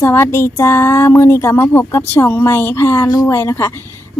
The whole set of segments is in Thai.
สวัสดีจ้า มือนี้ก็มาพบกับช่องใหม่พารวยนะคะ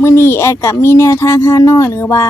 มือนี้แอดกับมีแนวทางห้าน้อยหรือว่า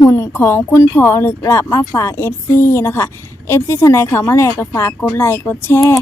หุ่นของคุณพ่อลึกลับมาฝาก FC นะคะ FC ท่านใดเขามาแล้วก็ฝากกดไลค์กดแชร์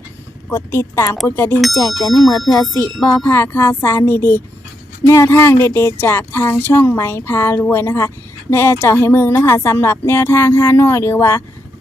กดติดตามกดกระดิ่งแจ้งเตือนให้เหมือเพื่อสิบ่พาข่าวสารดีๆแนวทางเด็ดๆจากทางช่องไหมพารวยนะคะในแอดเจ้าให้มึงนะคะสำหรับแนวทางห้าน้อยหรือว่า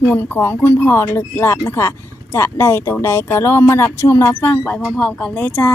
หุ่นของคุณพ่อลึกลับนะคะ จะได้ตรงใดก็รอมารับชมรับฟังไปพร้อมๆกันเลยจ้า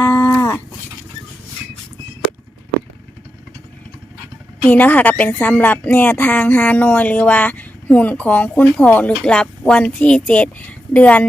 นี่นะคะก็เป็นสำหรับแนวทางฮานอยหรือว่าหุ่นของคุณพ่อลึกลับวันที่เจ็ดเดือน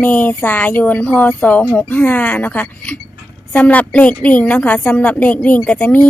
เมษายนพศหกห้านะคะสำหรับเลขวิ่งนะคะสำหรับเลขวิ่งก็จะมี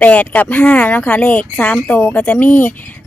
แปดกับห้านะคะเลขส3โตก็จะมี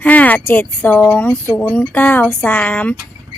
ห้าเจ็ดสองศูนย์เก้าสาม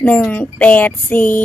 หนึ่งแปดสี่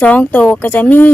สองโตวก็จะมี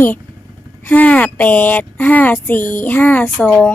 ห้าแปดห้าสี่ห้าสอง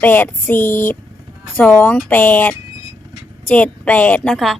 แปดสี่สองแปดเจ็ดแปดนะคะ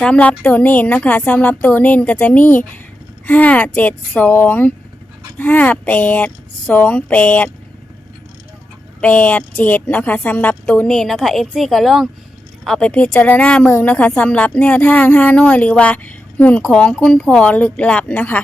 สำหรับตัวเน้นนะคะสำหรับตัวเน้นก็จะมีห้าเจ็ดสองห้าแปดสองแปดแปดเจ็ดนะคะสำหรับตัวเน้นนะคะ FC ก็ลอง เอาไปพิจารณาเมืองนะคะสำหรับแนวทางห้าน้อยหรือว่าหุ่นของคุณพ่อลึกลับนะคะ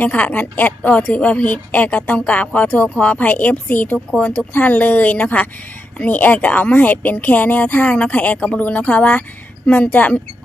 นะคะกันแอดก็ถือว่าผิดแอดก็ต้องกราบขอโทษขออภัย FC ทุกคนทุกท่านเลยนะคะอันนี้แอดก็เอามาให้เป็นแค่แนวทางนะคะแอดก็บรู้นะคะว่า มันจะ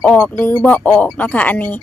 ออกหรือบ่ออกนะคะอันนี้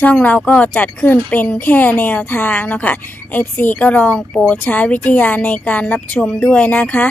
ช่องเราก็จัดขึ้นเป็นแค่แนวทางนะคะ FC ก็ลองโปรดใช้วิจารณญาณในการรับชมด้วยนะคะ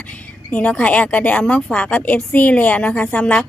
นี่นะคะแอร์ก็ได้เอามาฝากกับ FC แล้วนะคะสำหรับ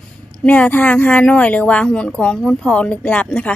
แนวทางห้าน้อยหรือว่าหุ่นของคุณพ่อลึกลับนะคะ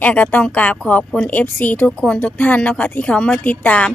แอร์ก็ต้องกราบขอบคุณ FC ทุกคนทุกท่านนะคะที่เขามาติดตาม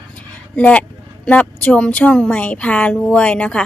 และรับชมช่องใหม่พารวยนะคะ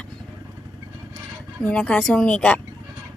นี่นะคะช่วงนี้ก็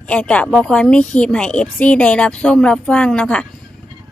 แอดกะบ่ค่อยมีคลิปให้ FC ได้รับชมรับฟังนะคะ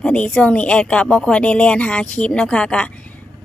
พอดีช่วงนี้แอดกะบ่ค่อยได้แล่นหาคลิปนะคะกะ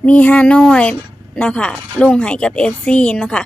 มีห้าน้อยนะคะลุงให้กับ FC นะคะ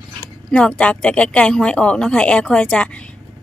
นอกจากจะใกล้ๆหวยออกเนาะคะแอร์คอยจะ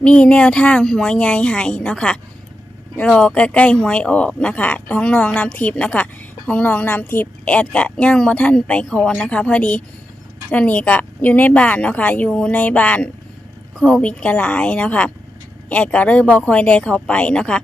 มีแนวทางหวยใหญ่ให้เนาะคะรอใกล้ๆหวยออกนะคะห้องน้องน้ำทิพย์นะคะห้องน้องน้ำทิพย์แอดกะย่างบ่ท่านไปคอนะคะ พอดีตอนนี้ก็อยู่ในบ้านเนาะคะอยู่ในบ้านโควิดกหลายนะคะแอดก็เลยบ่คอยได้เข้าไปนะคะ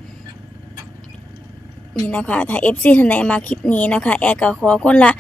นี่นะคะถ้า FC ท่านใดมาคลิปนี้นะคะ แอดก็ขอคนละ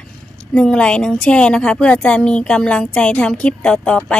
หนึ่งไลค์หนึ่งแชร์นะคะ เพื่อจะมีกำลังใจทำคลิปต่อๆไป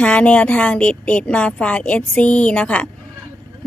หาแนวทางเด็ดๆมาฝาก FC นะคะ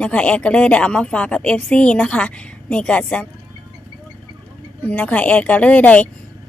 นะคะแอดก็เลยได้เอามาฝากกับ FC นะคะนี่ก็จะนะคะแอดก็เลยได้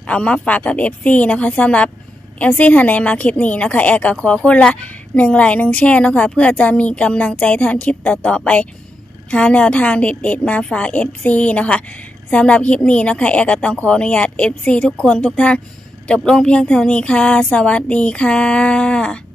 เอามาฝากกับ FC นะคะสำหรับ FC ท่านไหนมาคลิปนี้นะคะ แอดก็ขอคนละหนึ่งไลค์หนึ่งแชร์นะคะ เพื่อจะมีกำลังใจทำคลิปต่อๆไป หาแนวทางเด็ดๆมาฝาก FC นะคะสำหรับคลิปนี้นะคะ แอร์ก็ต้องขออนุญาต FC ทุกคนทุกท่าน จบลงเพียงเท่านี้ค่ะ สวัสดีค่ะ